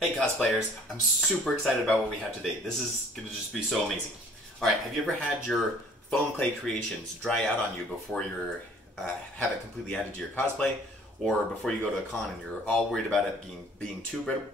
Hey cosplayers, I'm super excited about what we have today. This is to just be so amazing. All right, have you ever had your foam clay creations dry out on you before you uh, have it completely added to your cosplay, or before you go to a con and you're all worried about it being being too brittle,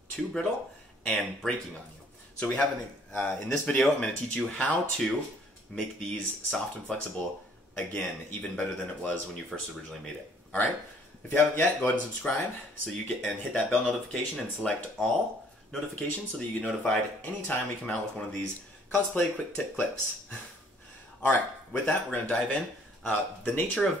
too brittle and breaking on you? So we have an, uh, in this video, I'm to teach you how to make these soft and flexible again, even better than it was when you first originally made it. All right. If you haven't yet, go ahead and subscribe so you get and hit that bell notification and select all notifications so that you get notified anytime we come out with one of these cosplay quick tip clips. all right, with that, we're going to dive in. Uh, the nature of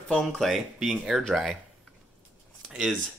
foam clay being air dry is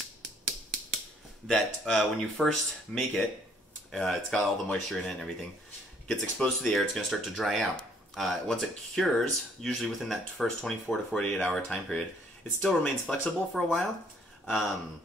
that uh, when you first make it, uh, it's got all the moisture in it and everything, it gets exposed to the air, it's going to start to dry out. Uh, once it cures, usually within that first 24 to 48 hour time period, it still remains flexible for a while. Um,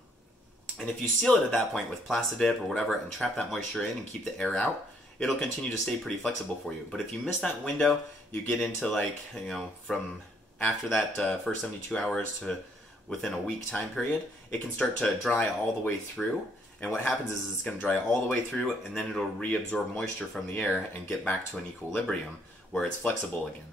and if you seal it at that point with Plastidip or whatever and trap that moisture in and keep the air out, it'll continue to stay pretty flexible for you. But if you miss that window, you get into like, you know, from after that uh, first 72 hours to within a week time period, it can start to dry all the way through. And what happens is it's going to dry all the way through and then it'll reabsorb moisture from the air and get back to an equilibrium where it's flexible again.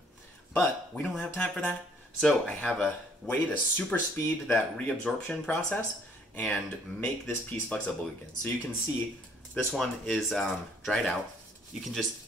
But we don't have time for that. So I have a way to super speed that reabsorption process and make this piece flexible again. So you can see this one is um, dried out. You can just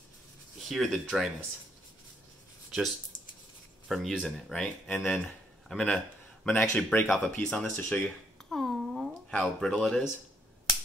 hear the dryness just from using it, right? And then I'm gonna I'm gonna actually break off a piece on this to show you Aww. how brittle it is. It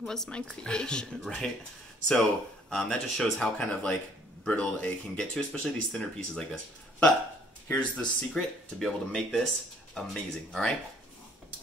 was my creation. right? So um, that just shows how kind of like brittle it can get to, especially these thinner pieces like this. But here's the secret to be able to make this amazing, all right?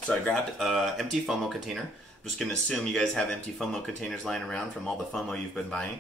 So I grabbed an empty Foam-Mo container. I'm just to assume you guys have empty Foam-Mo containers lying around from all the Foam-Mo you've been buying,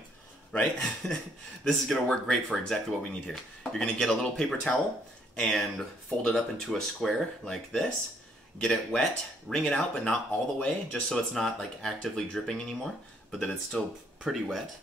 right? this is to work great for exactly what we need here. You're to get a little paper towel and fold it up into a square like this. Get it wet, wring it out, but not all the way, just so it's not like actively dripping anymore, but that it's still pretty wet.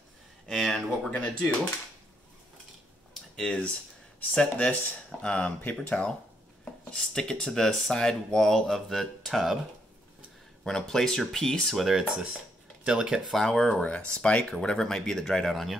And what we're to do is set this um, paper towel, stick it to the side wall of the tub. We're going to place your piece, whether it's this delicate flower or a spike or whatever it might be that dried out on you.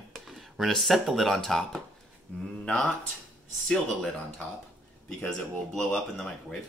We're going to set the lid on top, not seal the lid on top because it will blow up in the microwave,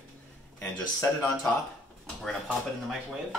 and just set it on top. We're going to pop it in the microwave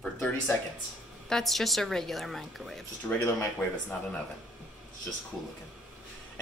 for 30 seconds. That's just a regular microwave. Just a regular microwave, it's not an oven. It's just cool looking.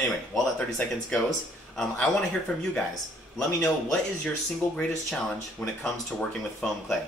Anyway, while that 30 seconds goes, um, I want to hear from you guys. Let me know what is your single greatest challenge when it comes to working with foam clay.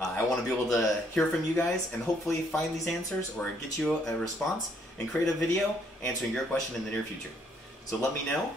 Uh, I want to be able to hear from you guys and hopefully find these answers or get you a response and create a video answering your question in the near future. So let me know.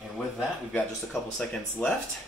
And with that, we've got just a couple seconds left.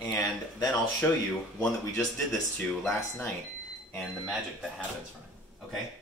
And then I'll show you one that we just did this to last night and the magic that happens from it. Okay?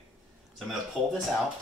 So I'm going to pull this out.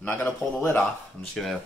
I'm not going to pull the lid off. I'm just going to,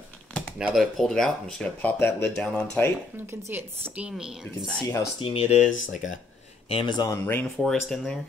now that I've pulled it out, I'm just going to pop that lid down on tight. You can see it's steamy inside. You can see how steamy it is, like a Amazon rainforest in there.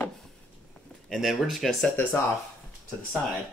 And then we're just going to set this off to the side.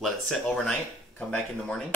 Let it sit overnight. Come back in the morning.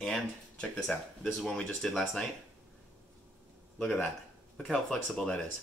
And check this out. This is one we just did last night. Look at that. Look how flexible that is.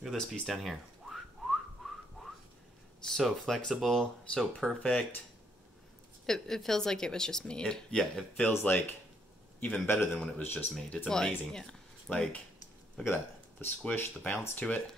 Look at this piece down here. So flexible, so perfect. It, it feels like it was just made. It, yeah, it feels like even better than when it was just made. It's Well, amazing. yeah. Like, look at that. The squish, the bounce to it.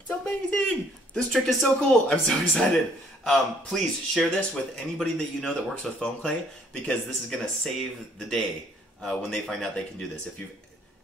It's amazing! This trick is so cool! I'm so excited. Um, please share this with anybody that you know that works with foam clay because this is going to save the day uh, when they find out they can do this. If you've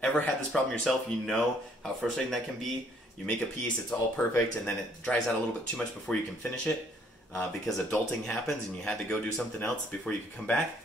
ever had this problem yourself, you know how frustrating that can be. You make a piece, it's all perfect, and then it dries out a little bit too much before you can finish it uh, because adulting happens and you had to go do something else before you could come back.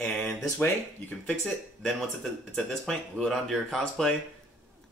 And this way, you can fix it. Then once it's at, it's at this point, glue it onto your cosplay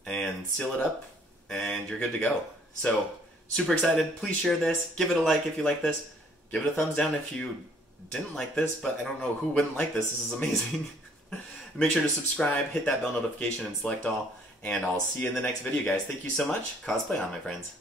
and seal it up, and you're good to go. So, super excited. Please share this. Give it a like if you like this. Give it a thumbs down if you didn't like this, but I don't know who wouldn't like this. This is amazing. Make sure to subscribe, hit that bell notification, and select all. And I'll see you in the next video, guys. Thank you so much. Cosplay on, my friends.